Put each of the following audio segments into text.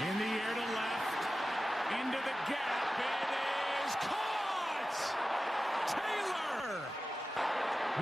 In the air to left. Into the gap. It is caught! Taylor!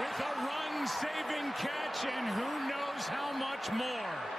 With a run-saving catch and who knows how much more.